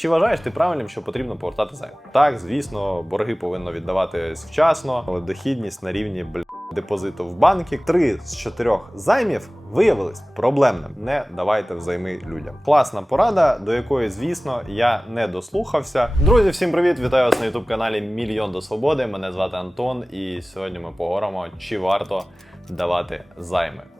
Чи вважаєш ти правильним, що потрібно повертати займ? Так, звісно, борги повинно віддаватись вчасно, але дохідність на рівні бля, депозиту в банкі. Три з чотирьох займів виявились проблемним. Не давайте взайми людям. Класна порада, до якої, звісно, я не дослухався. Друзі, всім привіт! Вітаю вас на youtube каналі Мільйон до Свободи. Мене звати Антон, і сьогодні ми поговоримо, чи варто давати займи.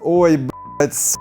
Ой, блядь.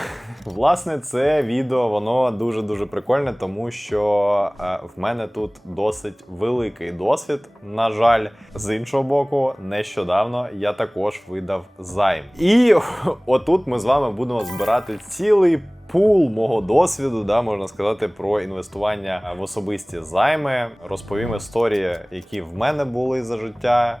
Власне, це відео воно дуже дуже прикольне, тому що е, в мене тут досить великий досвід. На жаль, з іншого боку, нещодавно я також видав займ. І отут ми з вами будемо збирати цілий. Пул мого досвіду, да, можна сказати, про інвестування в особисті займи. Розповім історії, які в мене були за життя,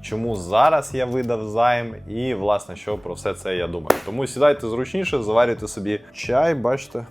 чому зараз я видав займ, і власне що про все це я думаю. Тому сідайте зручніше, заварюйте собі Чай, бачите.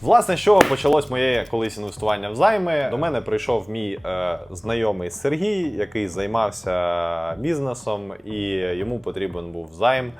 Власне, чого почалось моє колись інвестування в займи? До мене прийшов мій е, знайомий Сергій, який займався бізнесом, і йому потрібен був займ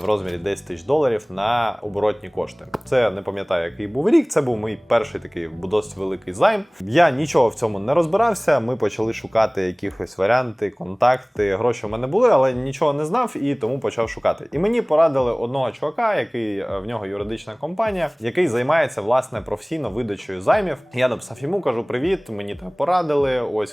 в розмірі 10 тисяч доларів на оборотні кошти. Це не пам'ятаю, який був рік. Це був мій перший такий досить великий займ. Я нічого в цьому не розбирався. Ми почали шукати якихось варіанти, контакти. Гроші в мене були, але нічого не знав і тому почав шукати. І мені порадили одного чувака, який е, в нього юридична компанія, який займається власне професійно видачею займів. Я написав йому, кажу: Привіт, мені тебе порадили. Ось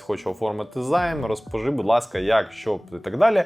хочу оформити займ. Розпожи, будь ласка, як, що і так далі.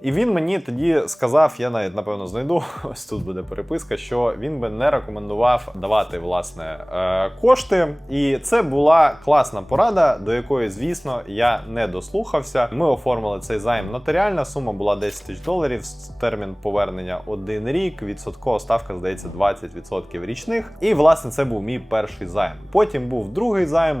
І він мені тоді сказав, я навіть напевно знайду, ось тут буде переписка, що він би не рекомендував давати власне е, кошти. І це була класна порада, до якої, звісно, я не дослухався. Ми оформили цей займ нотаріально. Сума була 10 тисяч доларів. Термін повернення один рік. Відсоткова ставка здається 20% річних. І власне це був мій перший займ. Потім був другий займ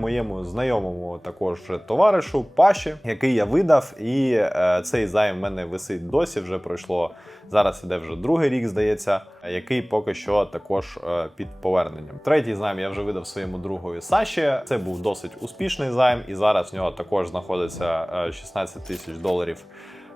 моєму знайомому також товаришу Паші, який я видав. І е, цей займ в мене висить досі. Вже пройшло зараз. Іде вже другий рік, здається, який поки що також е, під поверненням. Третій займ я вже видав своєму другові Саші. Це був досить успішний займ, і зараз в нього також знаходиться е, 16 тисяч доларів.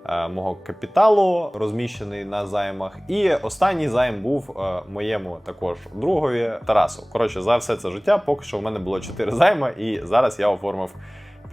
е, Мого капіталу розміщений на займах, і останній займ був е, моєму також другові Тарасу. Коротше, за все це життя поки що в мене було 4 займи, і зараз я оформив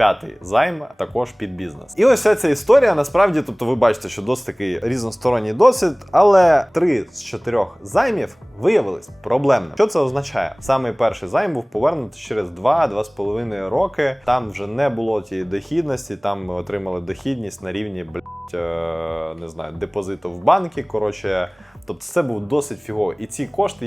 п'ятий займ також під бізнес. І ось вся ця історія насправді, тобто ви бачите, що досить такий різносторонній досвід, але три з чотирьох займів виявились проблемними. Що це означає? Самий перший займ був повернутий через 2-2,5 роки. Там вже не було тієї дохідності, там ми отримали дохідність на рівні блядь, е, не знаю, депозиту в банки. Коротше. Тобто це був досить фігово. І ці кошти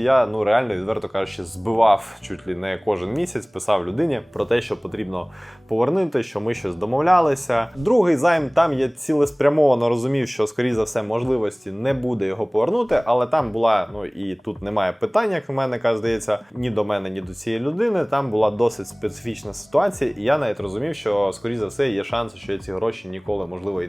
я ну реально відверто кажучи, збивав чуть ли не кожен місяць, писав людині про те, що потрібно повернути, що ми щось домовлялися. Другий займ там я цілеспрямовано розумів, що скоріше за все можливості не буде його повернути, але там була, ну і тут немає питань, як в мене яка здається, ні до мене, ні до цієї людини. Там була досить специфічна ситуація, і я навіть розумів, що скоріше за все є шанс, що я ці гроші ніколи можливо і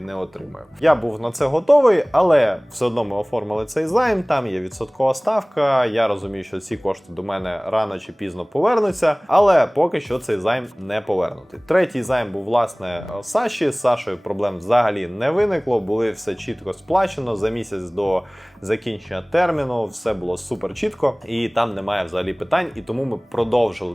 не отримаю. Я був на це готовий, але все одно ми оформили цей займ. Там є відсоткова ставка. Я розумію, що ці кошти до мене рано чи пізно повернуться, але поки що цей займ не повернутий. Третій займ був власне Саші. З Сашою проблем взагалі не виникло. Були все чітко сплачено за місяць до закінчення терміну. Все було супер чітко, і там немає взагалі питань. І тому ми продовжили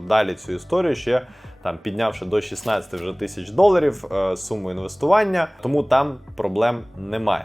далі цю історію ще. Там піднявши до 16 вже тисяч доларів е, суму інвестування, тому там проблем немає.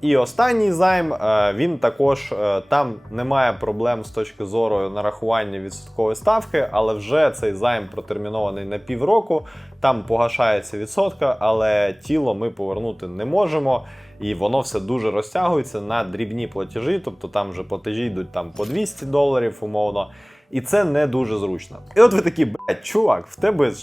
І останній займ е, він також е, там немає проблем з точки зору нарахування відсоткової ставки, але вже цей займ протермінований на півроку. Там погашається відсотка, але тіло ми повернути не можемо. І воно все дуже розтягується на дрібні платежі, тобто там вже платежі йдуть там по 200 доларів умовно. І це не дуже зручно. І от ви такі, блядь, чувак, в тебе з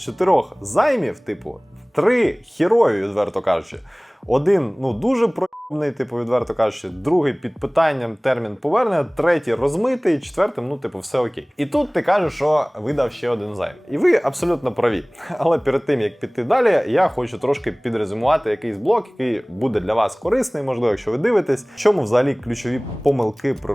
чотирьох займів, типу, три херові, відверто кажучи. Один, ну дуже проєбний, типу, відверто кажучи, другий під питанням термін повернення, третій розмитий, четвертим, ну, типу, все окей. І тут ти кажеш, що видав ще один займ. І ви абсолютно праві. Але перед тим як піти далі, я хочу трошки підрезюмувати якийсь блок, який буде для вас корисний, можливо, якщо ви дивитесь, чому взагалі ключові помилки при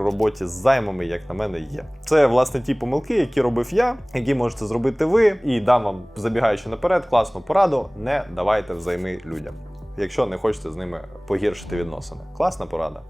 роботі з займами, як на мене, є. Це власне ті помилки, які робив я, які можете зробити ви, і дам вам, забігаючи наперед, класну пораду: не давайте взайми людям якщо не хочете з ними погіршити відносини. Класна порада.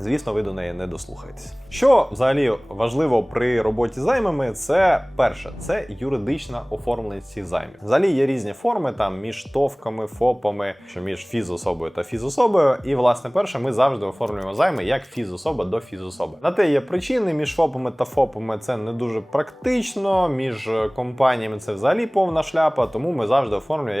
Звісно, ви до неї не дослухаєтесь. Що взагалі важливо при роботі займами, це перше, це юридична оформленість займів. Взагалі є різні форми там між товками, ФОПами, що між фізособою та фізособою. І власне, перше, ми завжди оформлюємо займи як фізособа до фізособи. На те є причини між ФОПами та ФОПами. Це не дуже практично. Між компаніями це взагалі повна шляпа, тому ми завжди оформлюємо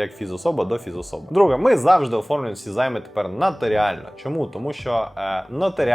як фізособа до фізособи. Друге, ми завжди оформлюємо всі займи тепер нотаріально. Чому? Тому що е, нотаріально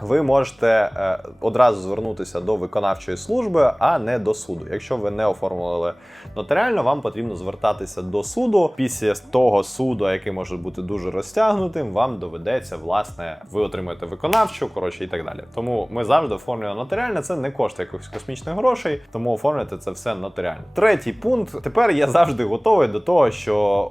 ви можете е, одразу звернутися до виконавчої служби, а не до суду. Якщо ви не оформили нотаріально, вам потрібно звертатися до суду. Після того суду, який може бути дуже розтягнутим, вам доведеться власне, ви отримаєте виконавчу, коротше і так далі. Тому ми завжди оформлюємо нотаріально. Це не коштує якихось космічних грошей, тому оформляйте це все нотаріально. Третій пункт. Тепер я завжди готовий до того, що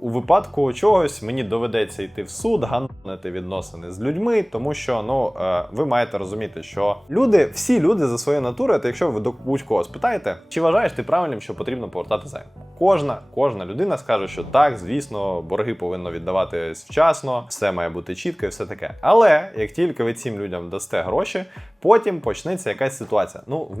у випадку чогось мені доведеться йти в суд, ганити відносини з людьми, тому що ну е, ви маєте розуміти, що люди, всі люди за своєю натурою, то якщо ви до будь-кого спитаєте, чи вважаєш ти правильним, що потрібно повертати займ? Кожна, кожна людина скаже, що так, звісно, борги повинно віддаватись вчасно, все має бути чітко і все таке. Але як тільки ви цим людям дасте гроші, потім почнеться якась ситуація. Ну, в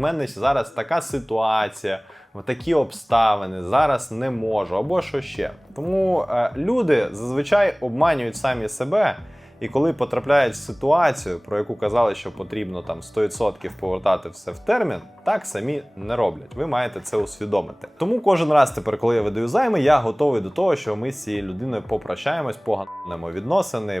мене зараз така ситуація. в Такі обставини зараз не можу, або що ще. Тому е, люди зазвичай обманюють самі себе, і коли потрапляють в ситуацію, про яку казали, що потрібно там 100% повертати все в термін, так самі не роблять. Ви маєте це усвідомити. Тому кожен раз тепер, коли я видаю займи, я готовий до того, що ми з цією людиною попрощаємось, поганемо відносини,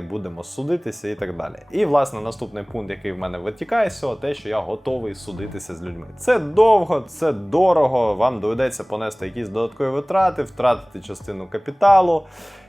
будемо судитися і так далі. І власне наступний пункт, який в мене витікає з цього, те, що я готовий судитися з людьми. Це довго, це дорого. Вам доведеться понести якісь додаткові витрати, втратити частину капіталу.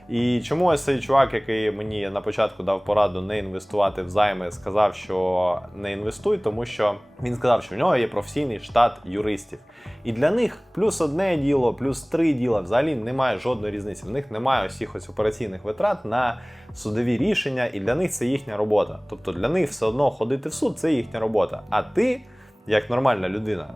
І чому ось цей чувак, який мені на початку дав пораду не інвестувати в займи, сказав, що не інвестуй, тому що він сказав, що в нього є професійний штат юристів. І для них плюс одне діло, плюс три діла взагалі немає жодної різниці. В них немає усіх ось операційних витрат на судові рішення, і для них це їхня робота. Тобто для них все одно ходити в суд це їхня робота. А ти як нормальна людина,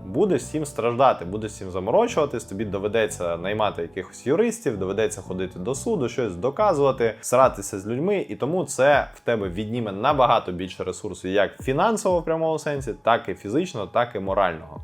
будеш всім страждати, будеш всім заморочуватись, тобі доведеться наймати якихось юристів, доведеться ходити до суду, щось доказувати, сратися з людьми, і тому це в тебе відніме набагато більше ресурсу, як фінансово в прямому сенсі, так і фізично, так і морального.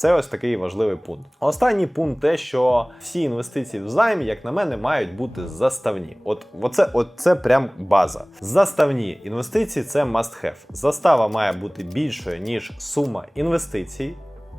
Це ось такий важливий пункт. Останній пункт те, що всі інвестиції в займ, як на мене, мають бути заставні. От оце, оце прям база. Заставні інвестиції це must have. Застава має бути більшою ніж сума інвестицій.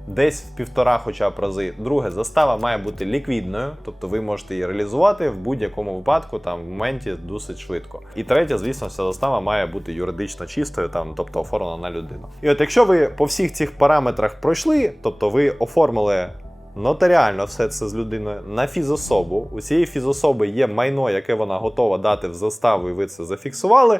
Десь в півтора, хоча б рази. Друге, застава має бути ліквідною, тобто ви можете її реалізувати в будь-якому випадку, там в моменті досить швидко. І третє, звісно, вся застава має бути юридично чистою, там, тобто оформлена на людину. І от якщо ви по всіх цих параметрах пройшли, тобто ви оформили. Нотаріально все це з людиною на фізособу. У цієї фізособи є майно, яке вона готова дати в заставу, і ви це зафіксували.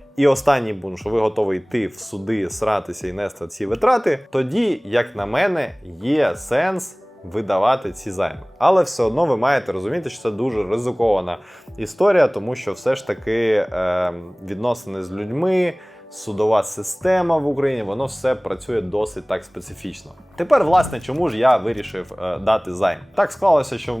І останній пункт, що ви готові йти в суди, сратися і нести ці витрати, тоді, як на мене, є сенс видавати ці займи. Але все одно ви маєте розуміти, що це дуже ризикована історія, тому що все ж таки е, відносини з людьми. Судова система в Україні, воно все працює досить так специфічно. Тепер, власне, чому ж я вирішив е, дати займ? Так склалося, що в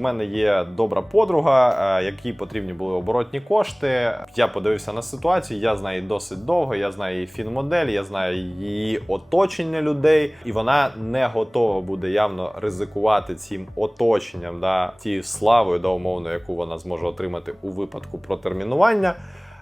мене є добра подруга, е, якій потрібні були оборотні кошти. Я подивився на ситуацію, я знаю її досить довго, я знаю її фінмодель, я знаю її оточення людей, і вона не готова буде явно ризикувати цим оточенням, да, тією славою да, умовно, яку вона зможе отримати у випадку протермінування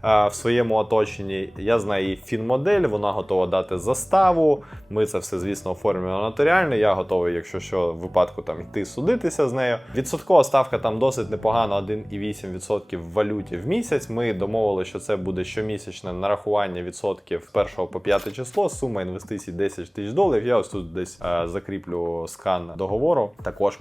в своєму оточенні. Я знаю фінмодель, вона готова дати заставу. Ми це все, звісно, оформлюємо нотаріально. Я готовий, якщо що, в випадку там йти судитися з нею. Відсоткова ставка там досить непогана, 1,8% в валюті в місяць. Ми домовили, що це буде щомісячне нарахування відсотків 1 по 5 число. Сума інвестицій 10 тисяч доларів. Я ось тут десь е, закріплю скан договору. Також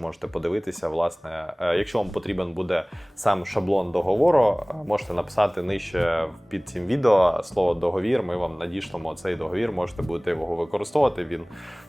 можете подивитися, власне, е, якщо вам потрібен буде сам шаблон договору, е, можете написати нижче під цим відео слово договір. Ми вам надішлемо цей договір. Можете будете його використовувати. Він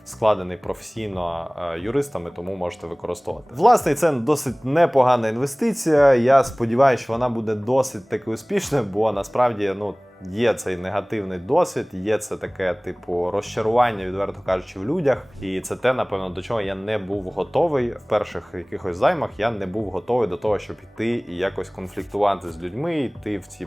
складений професійно е, юристами, тому можете використовувати. Власне, це досить непогана інвестиція. Я сподіваюся, що вона буде досить таки успішною, бо насправді ну. Є цей негативний досвід, є це таке, типу, розчарування, відверто кажучи, в людях. І це те, напевно, до чого я не був готовий в перших якихось займах. Я не був готовий до того, щоб йти і якось конфліктувати з людьми, йти в ці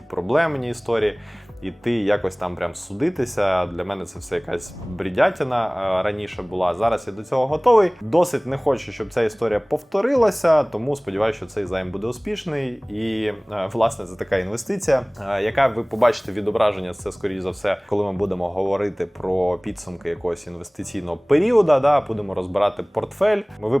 проблемні історії. Іти якось там прям судитися. Для мене це все якась брідятіна е, раніше була. Зараз я до цього готовий. Досить не хочу, щоб ця історія повторилася, тому сподіваюся, що цей займ буде успішний. І е, власне це така інвестиція, е, яка ви побачите відображення. Це скоріш за все, коли ми будемо говорити про підсумки якогось інвестиційного періоду. Да, будемо розбирати портфель. Ви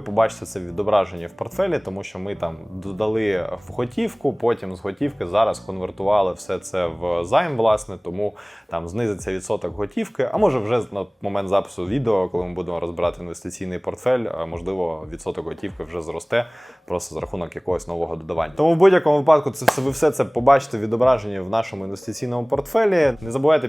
побачите це відображення в портфелі, тому що ми там додали в готівку, потім з готівки зараз конвертували все це в займ, власне, тому там знизиться відсоток готівки. А може вже на момент запису відео, коли ми будемо розбирати інвестиційний портфель, можливо, відсоток готівки вже зросте просто за рахунок якогось нового додавання. Тому в будь-якому випадку це все ви все це побачите відображені в нашому інвестиційному портфелі. Не забувайте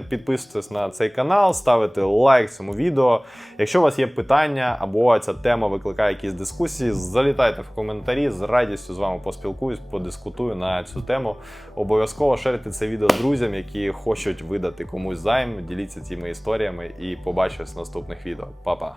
підписуватись на цей канал, ставити лайк цьому відео. Якщо у вас є питання або ця тема викликає якісь дискусії, залітайте в коментарі. З радістю з вами поспілкуюсь, подискутую на цю тему. Обов'язково шерити це відео друзям, які хочуть видати комусь займ. Діліться цими історіями і побачимось в наступних відео. Па-па!